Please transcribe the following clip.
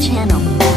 channel.